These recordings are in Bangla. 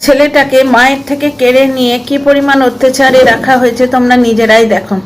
ছেলেটাকে মায়ের থেকে কেড়ে নিয়ে কি পরিমাণ অত্যাচারে রাখা হয়েছে তোমরা নিজেরাই দেখো।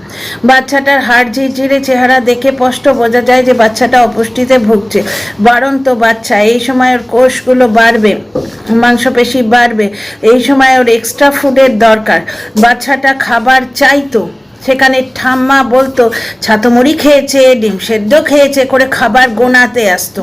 বাচ্চাটার হাড় ঝিরঝিরে চেহারা দেখে স্পষ্ট বোঝা যায় যে বাচ্চাটা অপুষ্টিতে ভুগছে। বাড়ন্ত বাচ্চা, এই সময় ওর কোষগুলো বাড়বে, মাংসপেশি বাড়বে, এই সময় ওর এক্সট্রা ফুডের দরকার। বাচ্চাটা খাবার চাইতো। সেখানে ঠাম্মা বলতো, ছাতুমুড়ি খেয়েছে, ডিম সেদ্ধ খেয়েছে, করে খাবার গোনাতে আসতো।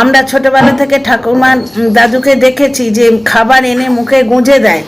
আমরা ছোটবেলা থেকে ঠাকুরমা দাদুকে দেখেছি যে খাবার এনে মুখে গুঁজে দেয়।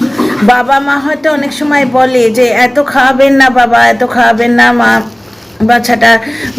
বাবা মা হয়তো অনেক সময় বলে যে, এত খাওয়াবেন না বাবা, এত খাওয়াবেন না, মা, বাচ্চাটা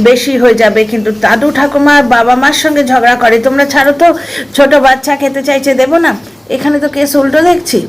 বেশি হয়ে যাবে। কিন্তু দাদু ঠাকুমা বাবা মার সঙ্গে ঝগড়া করে, তোমরা ছাড়ো তো, ছোট বাচ্চা খেতে চাইছে, দেবো না। এখানে তো কেস উল্টো দেখছি।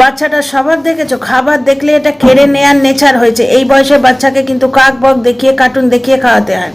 বাচ্চাটা স্বভাব দেখেছ? খাবার দেখলে এটা কেড়ে নেয়ার নেচার হয়েছে। এই বয়সে বাচ্চাকে কিন্তু কাক বক দেখিয়ে কার্টুন দেখিয়ে খাওয়াতে হয়।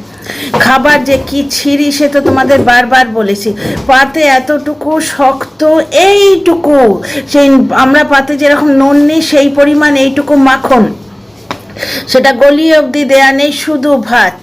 খাবার যে কি ছিঁড়ি, সে তো তোমাদের বারবার বলেছি। পাতে এতটুকু শক্ত এইটুকু। সেই আমরা পাতে যেরকম নুন নিই, সেই পরিমাণ এইটুকু মাখন। সেটা গলি অবধি দেয়া নেই, শুধু ভাত।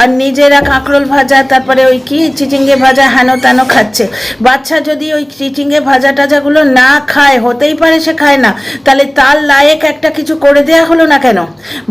আর নিজেরা কাঁকরোল ভাজা, তারপরে ওই কি? চিচিঙ্গে ভাজা হেন তেন খাচ্ছে। বাচ্চা যদি ওই চিচিঙ্গে ভাজা টাজাগুলো না খায়, হতেই পারে সে খায় না। তাহলে তার লায়েক একটা কিছু করে দেয়া হলো না কেন?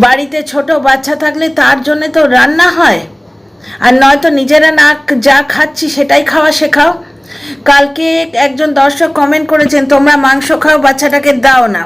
বাড়িতে ছোট বাচ্চা থাকলে তার জন্য তো রান্না হয়। আর নয়তো নিজেরা না যা খাচ্ছি সেটাই খাওয়া শেখাও। কালকে একজন দর্শক কমেন্ট করেছেন, তোমরা মাংস খাও, বাচ্চাটাকে দাও না।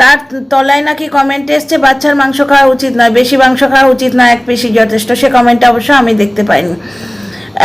তার তলায় নাকি কমেন্ট এসছে, বাচ্চার মাংস খাওয়া উচিত নয়, বেশি মাংস খাওয়া উচিত নয়, এক পেশি যথেষ্ট। সে কমেন্টটা অবশ্য আমি দেখতে পাইনি।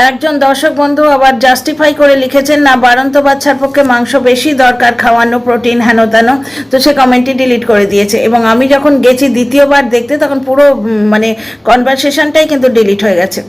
একজন দর্শক বন্ধু আবার জাস্টিফাই করে লিখেছেন, না, বাড়ন্ত বাচ্চার পক্ষে মাংস বেশি দরকার, খাওয়ানো প্রোটিন হেন তেন তো সে কমেন্টটি ডিলিট করে দিয়েছে এবং আমি যখন গেছি দ্বিতীয়বার দেখতে, তখন পুরো মানে কনভারসেশনটাই কিন্তু ডিলিট হয়ে গেছে।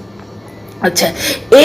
আচ্ছা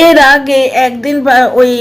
এর আগে একদিন ওই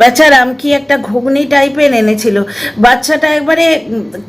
বেচারাম কি একটা ঘুগনি টাইপের এনেছিল। বাচ্চাটা একবারে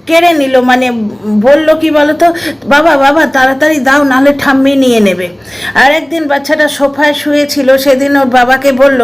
কেড়ে নিল মানে বলল কি বলতো, বাবা বাবা, তাড়াতাড়ি দাও, নাহলে ঠাম্মি নিয়ে নেবে। আর একদিন বাচ্চাটা সোফায় শুয়েছিল, সেদিন ওর বাবাকে বলল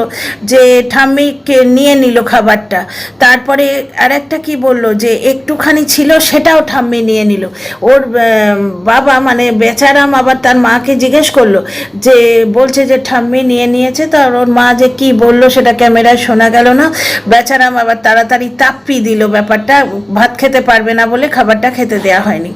যে, ঠাম্মিকে নিয়ে নিল খাবারটা। তারপরে আরেকটা কি বলল যে, একটুখানি ছিল, সেটাও ঠাম্মি নিয়ে নিল। ওর বাবা মানে বেচারাম আবার তার মাকে জিজ্ঞেস করল যে, বলছে যে ঠাম্মি নিয়ে নিয়েছে, তো আর ওর মা যে কি বলল সেটা ক্যামেরায় শোনা গেল না। বেচারাম আবার তাড়াতাড়ি তাপ্পি দিল ব্যাপারটা, ভাত খেতে পারবে না বলে খাবারটা খেতে দেয়া হয়নি।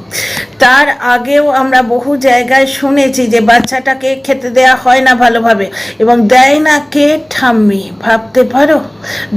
তার আগেও আমরা বহু জায়গায় শুনেছি যে বাচ্চাটাকে খেতে দেয়া হয় না ভালোভাবে এবং দেয় না কে? ঠাম্মি। ভাবতে পারো?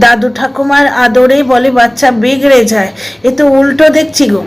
দাদু ঠাকুমার আদরে বলে বাচ্চা বিগড়ে যায়। এ তো উল্টো দেখছি গো।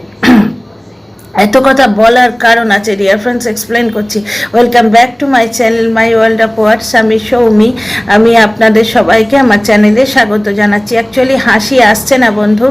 এত কথা বলার কারণ আছে ডিয়ার ফ্রেন্ডস এক্সপ্লেন করছি। Welcome back to my channel my world of words আমি সৌমি, আমি আপনাদের সবাইকে আমার চ্যানেলে স্বাগত জানাচ্ছি। অ্যাকচুয়ালি হাসি আসছে না, বন্ধু।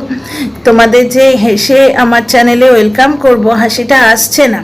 তোমাদের যে হেসে আমার চ্যানেলে ওয়েলকাম করব, হাসিটা আসছে না।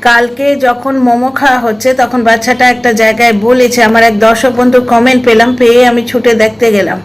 কালকে যখন মোমো খাওয়া হচ্ছে, তখন বাচ্চাটা একটা জায়গায় বলেছে, আমার এক দর্শক বন্ধু কমেন্ট পেলাম, পেয়ে আমি ছুটে দেখতে গেলাম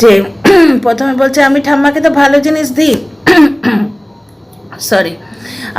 যে, প্রথমে বলছে, আমি ঠাম্মাকে তো ভালো জিনিস দিই। সরি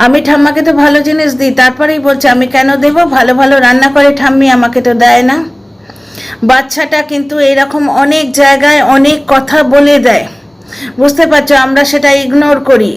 আমি ঠাম্মাকে তো ভালো জিনিস দিই, তারপরেই বলছে, আমি কেন দেব? ভালো ভালো রান্না করে ঠাম্মি আমাকে তো দেয় না। বাচ্চাটা কিন্তু এরকম অনেক জায়গায় অনেক কথা বলে দেয়। বুঝতে পারছ, আমরা সেটা ইগনোর করি।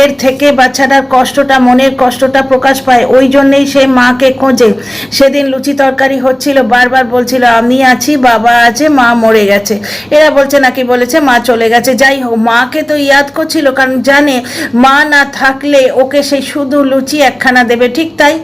এর থেকে বাচ্চাটার কষ্টটা, মনের কষ্টটা প্রকাশ পায়। ওই জন্যেই সে মাকে খোঁজে। সেদিন লুচি তরকারি হচ্ছিল, বারবার বলছিল, আমি আছি, বাবা আছে, মা মরে গেছে। এরা বলছে নাকি, বলেছে, মা চলে গেছে। যাই হোক, মাকে তো ইয়াদ করছিল, কারণ জানে, মা না থাকলে ওকে সেই শুধু লুচি একখানা দেবে, ঠিক তাই?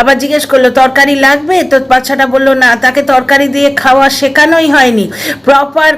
আবার জিজ্ঞেস করল, তরকারি লাগবে? তো বাচ্চাটা বলল, না, তাকে তরকারি দিয়ে খাওয়া শেখানোই হয়নি। প্রপার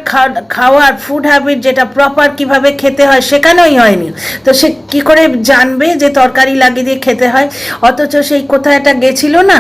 খাওয়ার ফুড হ্যাবিট যেটা প্রপার কীভাবে খেতে হয় শেখানোই হয়নি। তো সে কি করে জানবে যে তরকারি লাগিয়ে দিয়ে খেতে হয়? অথচ সেই কোথায় একটা গেছিল না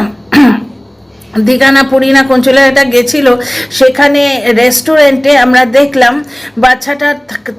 দীঘা না পুরী না কোন চলে একটা গেছিল। সেখানে রেস্টুরেন্টে আমরা দেখলাম, বাচ্চাটা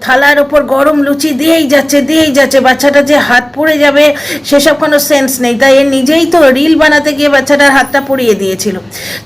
থালার ওপর গরম লুচি দিয়েই যাচ্ছে দিয়েই যাচ্ছে। বাচ্চাটা যে হাত পুড়ে যাবে, সেসব কোনো সেন্স নেই। তাই এ নিজেই তো রিল বানাতে গিয়ে বাচ্চাটার হাতটা পুড়িয়ে দিয়েছিল।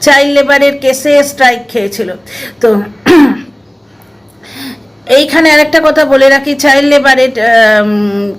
চাইল্ড লেবারের কেসে স্ট্রাইক খেয়েছিল। তো এইখানে আরেকটা কথা বলে রাখি। চাইল্ড লেবারের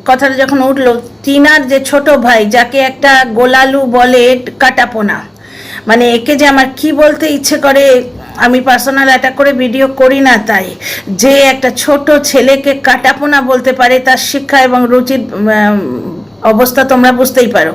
কথাটা যখন উঠল, টিনার যে ছোট ভাই, যাকে একটা গোলালু বলে কাটাপোনা মানে একে যে আমার কি বলতে ইচ্ছে করে, আমি পার্সোনাল অ্যাটাক করে ভিডিও করি না তাই। যে একটা ছোট ছেলেকে কাটাপোনা বলতে পারে, তার শিক্ষা এবং রুচির অবস্থা তোমরা বুঝতেই পারো।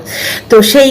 তো সেই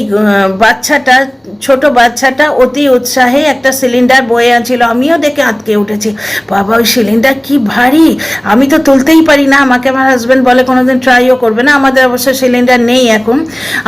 বাচ্চাটা, ছোট বাচ্চাটা অতি উৎসাহে একটা সিলিন্ডার বয়ে আনছিল। আমিও দেখে আটকে উঠেছি। বাবা, ওই সিলিন্ডার কি ভারী! আমি তো তুলতেই পারি না। আমাকে আমার হাজব্যান্ড বলে, কোনোদিন ট্রাইও করবে না। আমাদের অবশ্য সিলিন্ডার নেই এখন।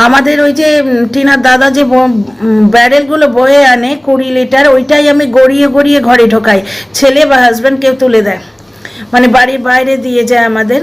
আমাদের ওই যে টিনার দাদা যে ব্যারেলগুলো বয়ে আনে কুড়ি লিটার, ওইটাই আমি গড়িয়ে গড়িয়ে ঘরে ঢোকাই। ছেলে বা হাজব্যান্ড কেউ তুলে দেয়। মানে বাড়ির বাইরে দিয়ে যায় আমাদের।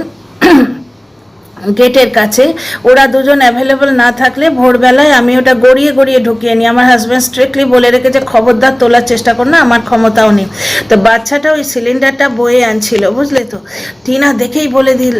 গেটের কাছে। ওরা দুজন অ্যাভেলেবল না থাকলে ভোরবেলায় আমি ওটা গড়িয়ে গড়িয়ে ঢুকিয়ে নিই। আমার হাজব্যান্ড স্ট্রিক্টলি বলে রেখেছে, খবরদার, তোলার চেষ্টা কর না, আমার ক্ষমতাও নেই। তো বাচ্চাটা ওই সিলিন্ডারটা বয়ে আনছিল, বুঝলে তো? টিনা দেখেই বলে দিল,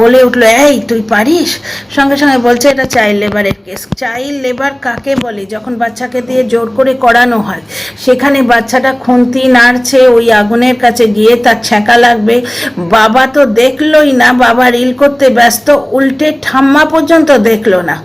বলে উঠল, এই, তুই পারিস? সঙ্গে সঙ্গে বলছে, এটা চাইল্ড লেবারের কেস চাইল্ড লেবার কাকে বলে? যখন বাচ্চাকে দিয়ে জোর করে করানো হয়, সেখানে বাচ্চাটা খুন্তি নাড়ছে, ওই আগুনের কাছে গিয়ে তার ছ্যাঁকা লাগবে। বাবা তো দেখলোই না, বাবা রিল করতে ব্যস্ত উল্টে ঠাম্মা পর্যন্ত দেখল না।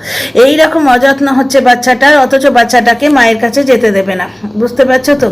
এই রকম অযত্ন হচ্ছে বাচ্চাটার অথচ বাচ্চাটাকে মায়ের কাছে যেতে দেবে না। বুঝতে পারছ তো?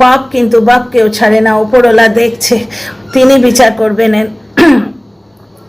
পাপ কিন্তু বাপ কেউ ছাড়ে না, ওপরওয়ালা দেখছে। তিনি বিচার করবেন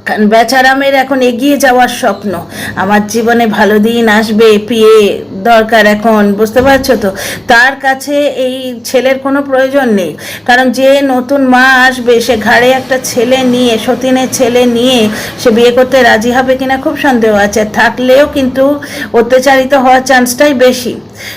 কারণ বেচারামের এখন এগিয়ে যাওয়ার স্বপ্ন। আমার জীবনে ভালো দিন আসবে, পিয়ে দরকার এখন, বুঝতে পারছ তো? তার কাছে এই ছেলের কোনো প্রয়োজন নেই। কারণ যে নতুন মা আসবে, সে ঘাড়ে একটা ছেলে নিয়ে, সতীনের ছেলে নিয়ে সে বিয়ে করতে রাজি হবে কিনা খুব সন্দেহ আছে। থাকলেও কিন্তু অত্যাচারিত হওয়ার চান্সটাই বেশি।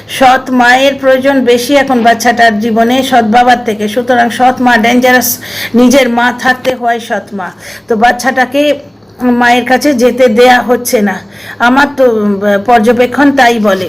সৎ মায়ের প্রয়োজন বেশি এখন বাচ্চাটার জীবনে, সৎ বাবার থেকে। সুতরাং সৎ মা ডেঞ্জারাস নিজের মা থাকতে হয় সৎ মা তো বাচ্চাটাকে মায়ের কাছে যেতে দেয়া হচ্ছে না। আমার তো পর্যবেক্ষণ তাই বলে।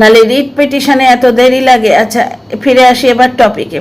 নালে রিট পিটিশনে এত দেরি লাগে? আচ্ছা ফিরে আসি এবার টপিকে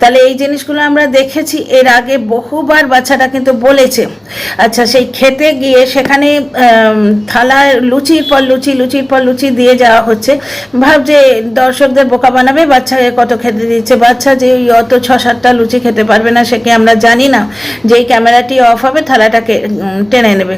তাহলে এই জিনিসগুলো আমরা দেখেছি, এর আগে বহুবার বাচ্চাটা কিন্তু বলেছে। আচ্ছা সেই খেতে গিয়ে সেখানে থালায় লুচির পর লুচি, লুচির পর লুচি দিয়ে যাওয়া হচ্ছে। ভাবছে দর্শকদের বোকা বানাবে, বাচ্চাকে কত খেতে দিচ্ছে। বাচ্চা যে অত ছ সাতটা লুচি খেতে পারবে না সেকে আমরা জানি না যেই ক্যামেরাটি অফ হবে, থালাটাকে টেনে নেবে।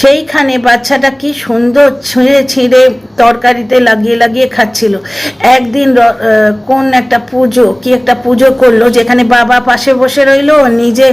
সেইখানে বাচ্চাটা কি সুন্দর ছিঁড়ে ছিঁড়ে তরকারিতে লাগিয়ে লাগিয়ে খাচ্ছিল। একদিন কোন একটা পুজো, কি একটা পুজো করল, যেখানে বাবা পাশে বসে রইল, নিজে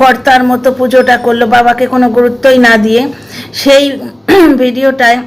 কর্তার মতো পুজোটা করল, বাবাকে কোনো গুরুত্বই না দিয়ে। সেই ভিডিওটায়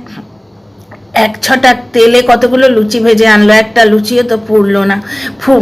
এক ছটা তেলে কতগুলো লুচি ভেজে আনলো? একটা লুচিও তো পুড়লো না।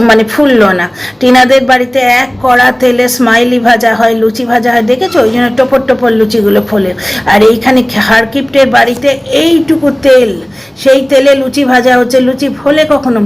মানে ফুললো না। টিনাদের বাড়িতে এক কড়া তেলে স্মাইলি ভাজা হয়, লুচি ভাজা হয়। দেখেছ? ওই জন্য টোপর টোপর লুচিগুলো ফোলে। আর এইখানে হারকিপ্টের বাড়িতে এইটুকু তেল। সেই তেলে লুচি ভাজা হচ্ছে। লুচি ফোলে কখনো?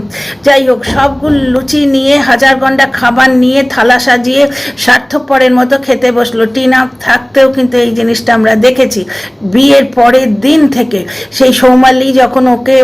যাই হোক, সবগুলো লুচি নিয়ে হাজার গন্ডা খাবার নিয়ে থালা সাজিয়ে স্বার্থপরের মতো খেতে বসল। টিনা থাকতেও কিন্তু এই জিনিসটা আমরা দেখেছি। বিয়ের পরের দিন থেকে সেই সৌমালি যখন ওকে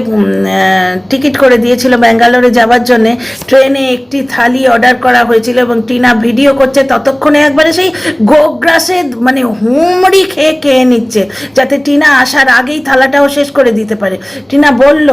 টিকিট করে দিয়েছিল ব্যাঙ্গালোরে যাওয়ার জন্যে, ট্রেনে একটি থালি অর্ডার করা হয়েছিল এবং টিনা ভিডিও করছে ততক্ষণে একবারে সেই গোগ্রাসে মানে হুমড়ি খেয়ে খেয়ে নিচ্ছে, যাতে টিনা আসার আগেই থালাটাও শেষ করে দিতে পারে। টিনা বলল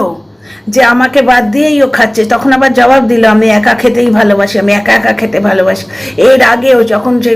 যে, আমাকে বাদ দিয়েই ও খাচ্ছে। তখন আবার জবাব দিল, আমি একা খেতেই ভালোবাসি, আমি একা একা খেতে ভালোবাসি। এর আগেও যখন যে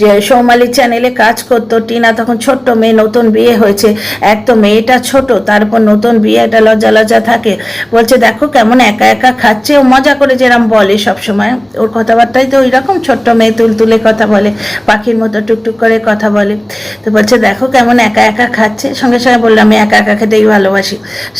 যে সৌমালি চ্যানেলে কাজ করতো, টিনা তখন ছোট্ট মেয়ে, নতুন বিয়ে হয়েছে। এক তো মেয়েটা ছোট তারপর নতুন বিয়ে একটা লজ্জা লজ্জা থাকে। বলছে, দেখো কেমন একা একা খাচ্ছে, ও মজা করে যেরম বলে সব সময় ওর কথাবার্তাই তো ওই রকম ছোট্ট মেয়ে তুলতুলে কথা বলে, পাখির মতো টুকটুক করে কথা বলে। তো বলছে, দেখো কেমন একা একা খাচ্ছে। সঙ্গে সঙ্গে বললাম, আমি একা একা খেতেই ভালোবাসি।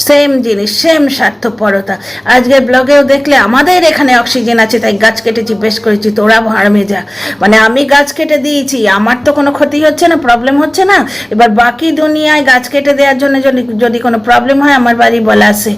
সেম জিনিস সেম স্বার্থপরতা। আজকের ব্লগেও দেখলে আমাদের এখানে অক্সিজেন আছে, তাই গাছ কেটেছি, বেশ করেছি তোরা ভাড়মে যা মানে আমি গাছ কেটে দিয়েছি, আমার তো কোনো ক্ষতি হচ্ছে না প্রবলেম হচ্ছে না। এবার বাকি দুনিয়ায় গাছ কেটে দেওয়ার জন্য যদি যদি কোনো প্রবলেম হয়, আমার বাড়ি বলাসে।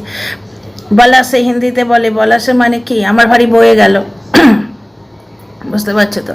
বলাসে হিন্দিতে বলে, বলাসে মানে কি? আমার বাড়ি বয়ে গেল। বুঝতে পারছ তো।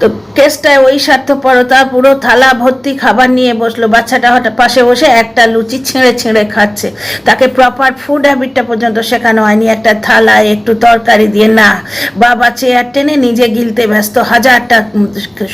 তো কেসটায় ওই স্বার্থপরতা পুরো থালা ভর্তি খাবার নিয়ে বসল। বাচ্চাটা হঠাৎ পাশে বসে একটা লুচি ছিঁড়ে ছিঁড়ে খাচ্ছে। তাকে প্রপার ফুড হ্যাবিটটা পর্যন্ত শেখানো হয়নি। একটা থালায় একটু তরকারি দিয়ে না বাবা চেয়ার টেনে নিজে গিলতে ব্যস্ত। হাজারটা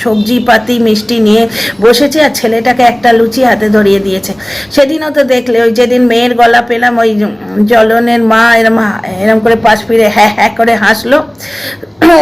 সবজি পাতি মিষ্টি নিয়ে বসেছে আর ছেলেটাকে একটা লুচি হাতে ধরিয়ে দিয়েছে। সেদিনও তো দেখলে ওই যেদিন মেয়ের গলা পেলাম ওই উম, জ্বলনের মা এরম এরম করে পাশ ফিরে হ্যাঁ হ্যাঁ করে হাসলো।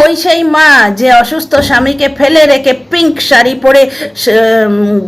ওই সেই মা যে অসুস্থ স্বামীকে ফেলে রেখে পিঙ্ক শাড়ি পরে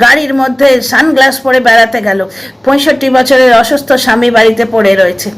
গাড়ির মধ্যে সানগ্লাস পরে বেড়াতে গেল। পঁয়ষট্টি বছরের অসুস্থ স্বামী বাড়িতে পড়ে রয়েছে।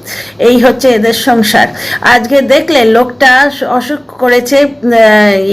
এই হচ্ছে এদের সংসার। আজকে দেখলে লোকটা অসুখ করেছে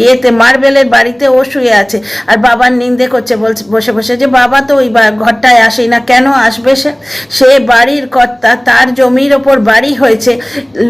ইয়েতে মার্বেলের বাড়িতে ও শুয়ে আছে। আর বাবার নিন্দে করছে, বলছে, বসে বসে যে, বাবা তো ওই ঘরটায় আসেই না, কেন আসবে সে? সে বাড়ির কর্তা, তার জমির ওপর বাড়ি হয়েছে।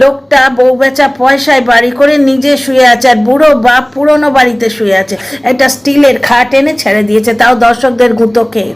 লোকটা বউ বেচা পয়সায় বাড়ি করে নিজে শুয়ে আছে। আর বুড়ো বাপ পুরনো বাড়িতে শুয়ে আছে। একটা স্টিলের খাট এনে ছেড়ে দিয়েছে, তাও দর্শকদের গুঁতো খেয়ে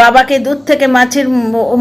বাবাকে দুধ থেকে মাছের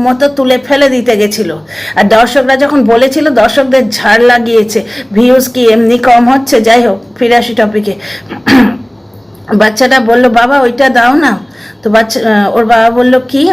মতো তুলে ফেলে দিতে গেছিল। আর দর্শকরা যখন বলেছিল, দর্শকদের ঝাড় লাগিয়েছে। ভিউজ কি এমনি কম হচ্ছে? যাই হোক, ফিরে আসি টপিকে। বাচ্চাটা বলল, বাবা, ওইটা দাও না। তো বাচ্চা ওর বাবা বলল, কি?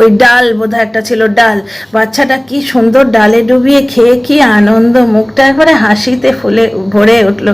ওই ডাল বোধহয় একটা ছিল ডাল। বাচ্চাটা কি সুন্দর ডালে ডুবিয়ে খেয়ে কি আনন্দ, মুখটা একবারে হাসিতে ফুলে ভরে উঠল।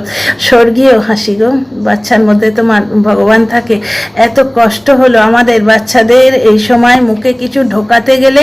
স্বর্গীয় হাসি গো, বাচ্চার মধ্যে তো ভগবান থাকে। এত কষ্ট হলো আমাদের বাচ্চাদের এই সময় মুখে কিছু ঢোকাতে গেলে।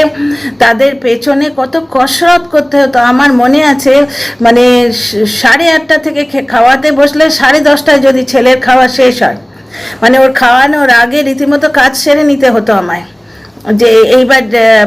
তাদের পেছনে কত কসরত করতে হতো। আমার মনে আছে মানে সাড়ে আটটা থেকে খাওয়াতে বসলে সাড়ে দশটায় যদি ছেলের খাওয়া শেষ হয়। মানে ওর খাওয়ানোর আগে রীতিমতো কাজ সেরে নিতে হতো আমায়। যে এইবার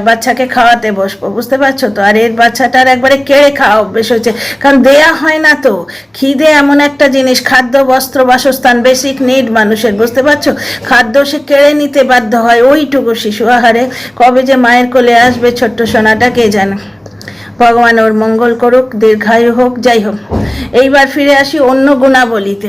বাচ্চাকে খাওয়াতে বসবো, বুঝতে পারছ তো? আর এর বাচ্চাটার একবারে কেড়ে খাওয়া অভ্যেস হয়েছে। কারণ দেয়া হয় না তো। খিদে এমন একটা জিনিস, খাদ্য, বস্ত্র, বাসস্থান বেসিক নিড মানুষের, বুঝতে পারছ? খাদ্য সে কেড়ে নিতে বাধ্য হয় ওইটুকু শিশু আহারে। কবে যে মায়ের কোলে আসবে ছোট্ট সোনাটা কে জানে? ভগবান ওর মঙ্গল করুক, দীর্ঘায়ু হোক, যাই হোক। এইবার ফিরে আসি অন্য গুণাবলীতে।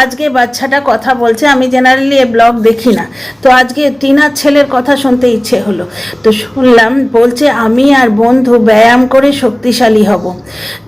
আজকে বাচ্চাটা কথা বলছে, আমি জেনারেলি এ ব্লগ দেখি না। তো আজকে টিনার ছেলের কথা শুনতে ইচ্ছে হলো। তো শুনলাম, বলছে আমি আর বন্ধু ব্যায়াম করে শক্তিশালী হব।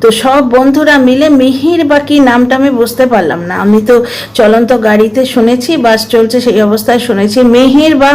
তো সব বন্ধুরা মিলে মিহির বা কি নামটা আমি বুঝতে পারলাম না। আমি তো চলন্ত গাড়িতে শুনেছি, বাস চলছে সেই অবস্থায় শুনেছি। মিহির বা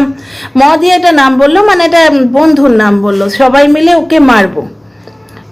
মদি একটা নাম বলল মানে এটা বন্ধুর নাম বলল। সবাই মিলে ওকে মারবো।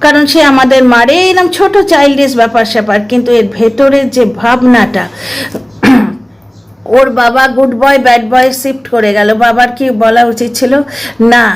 কারণ সে আমাদের মারে এরকম ছোট চাইল্ডিস ব্যাপার স্যাপার, কিন্তু এর ভেতরের যে ভাবনাটা, ওর বাবা good boy bad boy shift করে গেল। বাবার কি বলা উচিত ছিল? না,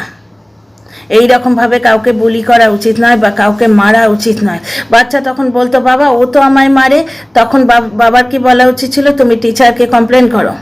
এই রকম ভাবে কাউকে বুলি করা উচিত নয় বা কাউকে মারা উচিত নয়। বাচ্চা তখন বলতো, বাবা, ও তো আমায় মারে। তখন বাব- বাবার কি বলা উচিত ছিল? তুমি টিচারকে কমপ্লেন করো।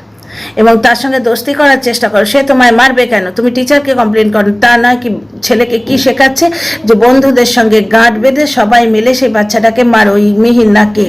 এবং তার সঙ্গে দোস্তি করার চেষ্টা করো। সে তোমায় মারবে কেন? তুমি টিচারকে কমপ্লেন করো। তা নয় কি ছেলেকে কি শেখাচ্ছে যে বন্ধুদের সঙ্গে গাঁট বেঁধে সবাই মিলে সেই বাচ্চাটাকে মারো, ওই মিহির নাকে?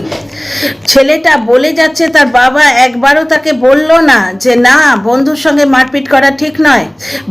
ছেলেটা বলে যাচ্ছে, তার বাবা একবারও তাকে বলল না যে, না, বন্ধুর সঙ্গে মারপিট করা ঠিক নয়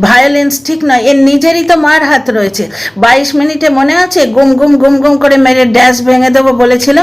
ভায়োলেন্স ঠিক নয়, এর নিজেরই তো মার হাত রয়েছে। বাইশ মিনিটে মনে আছে, গুম গুম গুম গুম করে মেরে ড্যাশ ভেঙে দেবো বলেছিল?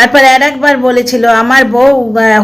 তারপর আর একবার বলেছিল, আমার বউ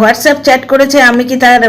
হোয়াটসঅ্যাপ চ্যাট করেছে, আমি কি তার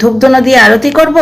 ধূপধুনো দিয়ে আরতি করব?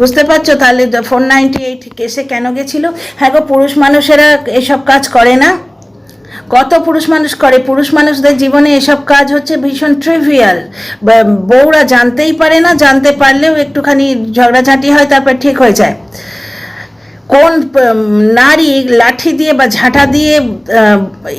বুঝতে পারছ? তাহলে ফোর নাইনটি এইট কেসে কেন গেছিল? হ্যাঁ গো, পুরুষ মানুষেরা এসব কাজ করে না। কত পুরুষ মানুষ করে? পুরুষ মানুষদের জীবনে এসব কাজ হচ্ছে ভীষণ ট্রিভিয়াল বউরা জানতেই পারে না, জানতে পারলেও একটুখানি ঝগড়াঝাঁটি হয়, তারপর ঠিক হয়ে যায়। কোন নারী লাঠি দিয়ে বা ঝাঁটা দিয়ে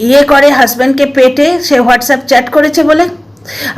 ইয়ে করে হাজব্যান্ডকে পেটে, সে হোয়াটসঅ্যাপ চ্যাট করেছে বলে?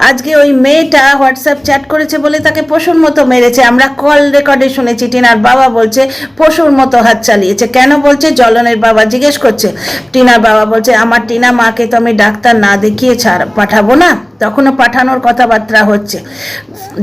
আজকে ওই মেয়েটা হোয়াটসঅ্যাপ চ্যাট করেছে বলে তাকে পশুর মতো মেরেছে। আমরা কল রেকর্ডে শুনেছি, টিনার বাবা বলছে, পশুর মতো হাত চালিয়েছে। কেন বলছে? জলনের বাবা জিজ্ঞেস করছে। টিনার বাবা বলছে, আমার টিনা মাকে তো আমি ডাক্তার না দেখিয়ে ছাড়, পাঠাবো না? তখনও পাঠানোর কথাবার্তা হচ্ছে।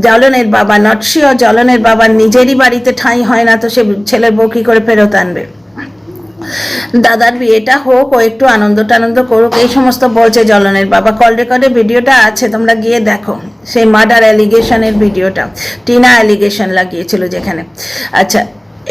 জলনের বাবা নটসিও জলনের বাবার নিজেরই বাড়িতে ঠাঁই হয় না, তো সে ছেলের বউ কি করে ফেরত আনবে? দাদার বিয়েটা হোক ও একটু আনন্দ টানন্দ করুক, এই সমস্ত বলছে জলনের বাবা। কল রেকর্ডের ভিডিওটা আছে, তোমরা গিয়ে দেখো। সেই মার্ডার অ্যালিগেশনের ভিডিওটা। টিনা অ্যালিগেশন লাগিয়েছিল যেখানে। আচ্ছা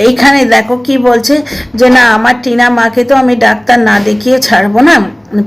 এইখানে দেখো কি বলছে যে, না, আমার টিনা মাকে তো আমি ডাক্তার না দেখিয়ে ছাড়বো না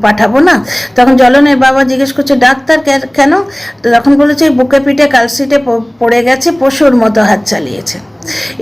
পাঠাবো না। তখন জলনের বাবা জিজ্ঞেস করছে, ডাক্তার কেন? তখন বলেছে, বুকে পিঠে কালসিটে পড়ে গেছে, পশুর মতো হাত চালিয়েছে।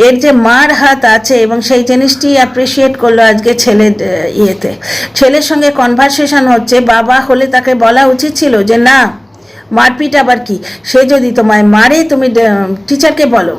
এর যে মার হাত আছে এবং সেই জিনিসটি অ্যাপ্রিসিয়েট করল আজকে ছেলের ইয়েতে। ছেলের সঙ্গে কনভারসেশন হচ্ছে, বাবা হলে তাকে বলা উচিত ছিল যে, না, মারপিট আবার কি? সে যদি তোমায় মারে, তুমি টিচারকে বলো।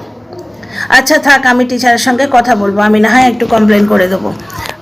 আচ্ছা থাক, আমি টিচারের সঙ্গে কথা বলব, আমি না হয় একটু কমপ্লেন করে দেবো।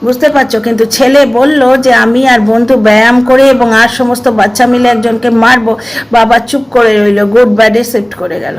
বুঝতে পারছ? কিন্তু ছেলে বলল যে, আমি আর বন্ধু ব্যায়াম করে এবং আর সমস্ত বাচ্চা মিলে একজনকে মারবো। বাবা চুপ করে রইল গুড ব্যাডে শিফট করে গেল।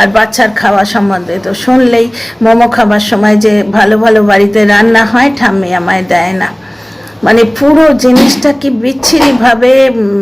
আর বাচ্চার খাওয়া সম্বন্ধে। তো শুনলেই মোমো খাবার সময় যে ভালো ভালো বাড়িতে রান্না হয়, ঠাম্মি আমায় দেয় না। মানে পুরো জিনিসটা কি বিচ্ছিরিভাবে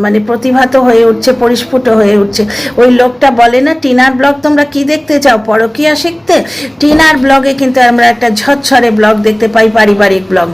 মানে প্রতিভাত হয়ে উঠছে, পরিস্ফুট হয়ে উঠছে। ওই লোকটা বলে না, টিনার ব্লগ তোমরা কি দেখতে চাও? পরকিয়া শিখতে? টিনার ব্লগে কিন্তু আমরা একটা ঝরঝরে ব্লগ দেখতে পাই, পারিবারিক ব্লগ।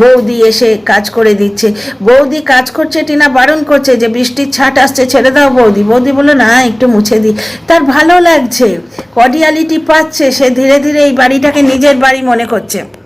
বৌদি এসে কাজ করে দিচ্ছে। বৌদি কাজ করছে, টিনা বারণ করছে যে বৃষ্টির ছাট আসছে, ছেড়ে দাও বৌদি। বৌদি বলল, না, একটু মুছে দিই। তার ভালো লাগছে কডিয়ালিটি পাচ্ছে, সে ধীরে ধীরে এই বাড়িটাকে নিজের বাড়ি মনে করছে।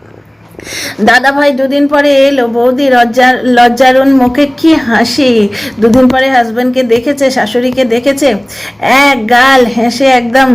দাদা ভাই দুদিন পরে এলো, বৌদি লজ্জার লজ্জারুন মুখে কি হাসি। দুদিন পরে হাজব্যান্ডকে দেখেছে, শাশুড়িকে দেখেছে, এক গাল হেসে একদম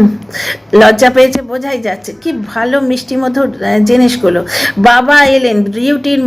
লজ্জা পেয়েছে, বোঝাই যাচ্ছে। কি ভালো মিষ্টি মধুর জিনিসগুলো। বাবা এলেন ডিউটির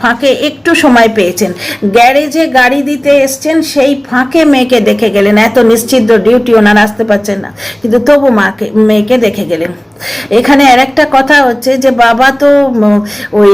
ফাঁকে একটু সময় পেয়েছেন। গ্যারেজে গাড়ি দিতে এসছেন, সেই ফাঁকে মেয়েকে দেখে গেলেন। এত নিশ্চিদ্ধ ডিউটি ওনারা আসতে পারছেন না। কিন্তু তবু মাকে, মেয়েকে দেখে গেলেন। এখানে আর একটা কথা হচ্ছে যে বাবা তো ওই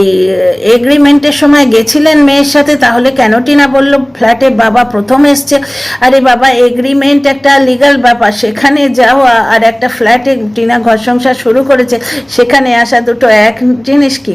এগ্রিমেন্টের সময় গেছিলেন মেয়ের সাথে, তাহলে কেন টিনা বলল ফ্ল্যাটে বাবা প্রথম এসছে? আরে বাবা এগ্রিমেন্ট একটা লিগ্যাল ব্যাপার, সেখানে যাওয়া আর একটা ফ্ল্যাটে টিনা ঘর সংসার শুরু করেছে, সেখানে আসা দুটো এক জিনিস কি?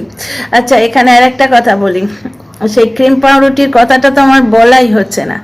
আচ্ছা এখানে আর একটা কথা বলি। সেই ক্রিম পাউরুটির কথাটা তো আমার বলাই হচ্ছে না।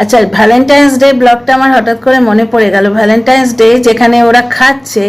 আচ্ছা ভ্যালেন্টাইন্স ডে ব্লগটা আমার হঠাৎ করে মনে পড়ে গেল। ভ্যালেন্টাইন্স ডে যেখানে ওরা খাচ্ছে,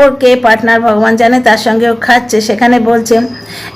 ওর কে পার্টনার ভগবান জানে, তার সঙ্গে ও খাচ্ছে, সেখানে বলছেন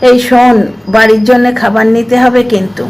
এই শোন, বাড়ির জন্য খাবার নিতে হবে কিন্তু।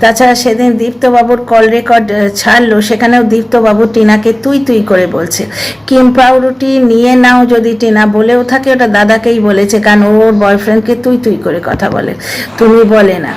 তাছাড়া সেদিন দীপ্তবাবুর কল রেকর্ড ছাড়লো, সেখানেও দীপ্তবাবু টিনাকে তুই তুই করে বলছে। কিম পাউরুটি নিয়ে নাও যদি টিনা বলেও থাকে, ওটা দাদাকেই বলেছে, কারণ ওর বয়ফ্রেন্ডকে তুই তুই করে কথা বলে। তুমি বলে না।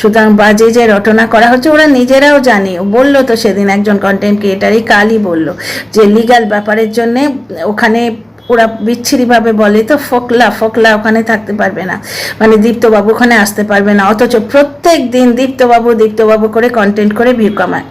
সুতরাং বাজে যে রটনা করা হচ্ছে, ওরা নিজেরাও জানে। বলল তো সেদিন একজন কন্টেন্ট ক্রিয়েটারই কালই বলল যে লিগাল ব্যাপারের জন্যে ওখানে ওরা বিচ্ছিরিভাবে বলে, তো ফোকলা ফোকলা ওখানে থাকতে পারবে না। মানে দীপ্তবাবু ওখানে আসতে পারবে না। অথচ প্রত্যেক দিন দীপ্তবাবু দীপ্তবাবু করে কন্টেন্ট করে ভিউ কামায়।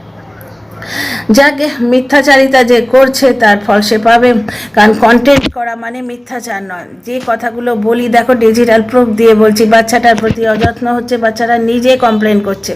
যাকে মিথ্যাচারিতা যে করছে তার ফল সে পাবে। কারণ কন্টেন্ট করা মানে মিথ্যাচার নয়। যে কথাগুলো বলি, দেখো ডিজিটাল প্রুফ দিয়ে বলছি, বাচ্চাটার প্রতি অযত্ন হচ্ছে, বাচ্চারা নিজে কমপ্লেন করছে।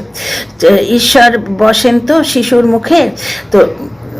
ঈশ্বর বসেন তো শিশুর মুখে, তো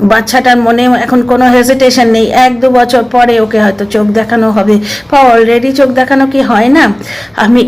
বাচ্চাটার মনে এখন কোনো হেজিটেশন নেই। এক দু বছর পরে ওকে হয়তো চোখ দেখানো হবে। বা অলরেডি চোখ দেখানো কি হয় না? আমি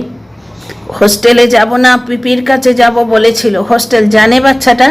হোস্টেলে যাব না, পিপির কাছে যাব বলেছিল। হোস্টেল জানে বাচ্চাটা?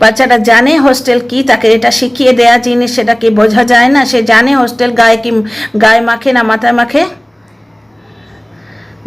বাচ্চাটা জানে হোস্টেল কি, তাকে এটা শিখিয়ে দেয়া জিনিস, সেটা কি বোঝা যায় না? সে জানে হোস্টেল গায়ে কি, গায়ে মাখে না, মাথায় মাখে?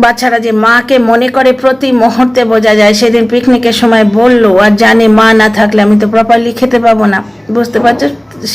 বাচ্চারা যে মাকে মনে করে প্রতি মুহূর্তে বোঝা যায়, সেদিন পিকনিকের সময় বলল, আর জানে মা না থাকলে আমি তো প্রপারলি খেতে পাবো না। বুঝতে পারছ?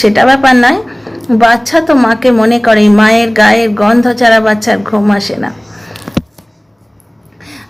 সেটা ব্যাপার নয়। বাচ্চা তো মাকে মনে করে মায়ের গায়ের গন্ধ ছাড়া বাচ্চার ঘুম আসে না।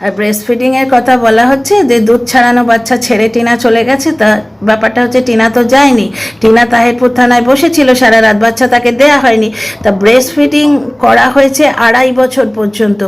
আর ব্রেস্ট ফিডিংয়ের কথা বলা হচ্ছে যে দুধ ছাড়ানো বাচ্চা ছেড়ে টিনা চলে গেছে, তা ব্যাপারটা হচ্ছে টিনা তো যায়নি। টিনা তাহেরপুর থানায় বসেছিল, সারা রাত বাচ্চা তাকে দেয়া হয়নি। তা ব্রেস্ট ফিডিং করা হয়েছে আড়াই বছর পর্যন্ত।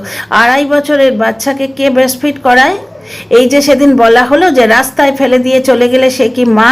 আড়াই বছরের বাচ্চাকে কে ব্রেস্ট ফিড করায়? এই যে সেদিন বলা হলো যে রাস্তায় ফেলে দিয়ে চলে গেলে সে কি মা?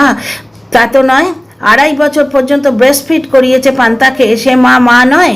তা তো নয়। আড়াই বছর পর্যন্ত ব্রেস্ট ফিড করিয়েছে পান্তাকে, সে মা মা নয়?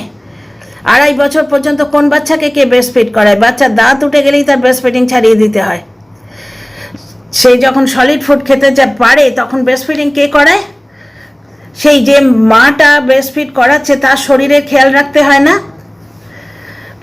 আড়াই বছর পর্যন্ত কোন বাচ্চাকে কে ব্রেস্ট ফিড করায়? বাচ্চার দাঁত উঠে গেলেই তার ব্রেস্ট ফিডিং ছাড়িয়ে দিতে হয়। সে যখন সলিড ফুড খেতে যা পারে, তখন ব্রেস্ট ফিডিং কে করায়? সেই যে মাটা ব্রেস্ট ফিড করাচ্ছে, তার শরীরে খেয়াল রাখতে হয় না?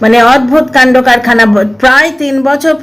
মানে অদ্ভুত কাণ্ড কারখানা। প্রায় তিন বছর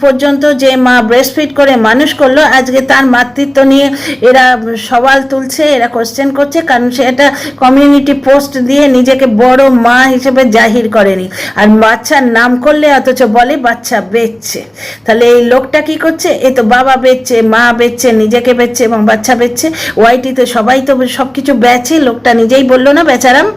পর্যন্ত- যে মা ব্রেস্ট ফিড করে মানুষ করল, আজকে তার মাতৃত্ব নিয়ে এরা সওয়াল তুলছে, এরা কোশ্চেন করছে, কারণ সে একটা কমিউনিটি পোস্ট দিয়ে নিজেকে বড় মা হিসেবে জাহির করেনি। আর বাচ্চার নাম করলে অথচ বলে বাচ্চা বেচছে। তাহলে এই লোকটা কি করছে? এ তো বাবা বেচছে, মা বেচছে, নিজেকে বেচছে এবং বাচ্চা বেচছে। ওয়াইটিতে সবাই তো সব কিছু বেচে, লোকটা নিজেই বলল না, বেচারাম?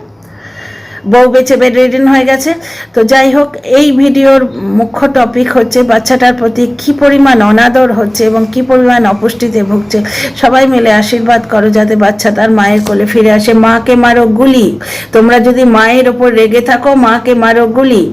বউ বেঁচে বেড রিডিন হয়ে গেছে। তো যাই হোক, এই ভিডিওর মুখ্য টপিক হচ্ছে বাচ্চাটার প্রতি কি পরিমাণ অনাদর হচ্ছে এবং কি পরিমাণ অপুষ্টিতে ভুগছে। সবাই মিলে আশীর্বাদ করো যাতে বাচ্চা তার মায়ের কোলে ফিরে আসে। মাকে মারো গুলি। তোমরা যদি মায়ের ওপর রেগে থাকো, মাকে মারো গুলি।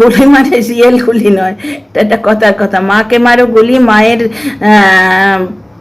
গুলি মানে রিয়েল গুলি নয়। এটা একটা কথার কথা। মাকে মারো গুলি, মায়ের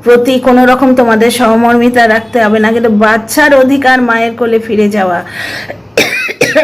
প্রতি কোনো রকম তোমাদের সহমর্মিতা রাখতে হবে, না কিন্তু বাচ্চার অধিকার মায়ের কোলে ফিরে যাওয়া।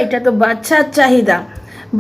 এটা তো বাচ্চার চাহিদা।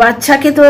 বাচ্চাকে তো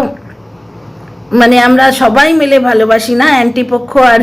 মানে আমরা সবাই মিলে ভালোবাসি না, অ্যান্টিপক্ষ আর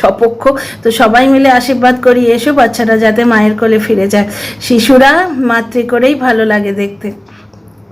সপক্ষ তো সবাই মিলে আশীর্বাদ করি, এসো বাচ্চাটা যাতে মায়ের কোলে ফিরে যায়। শিশুরা মাতৃ করেই ভালো লাগে দেখতে।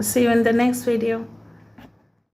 See you in the next video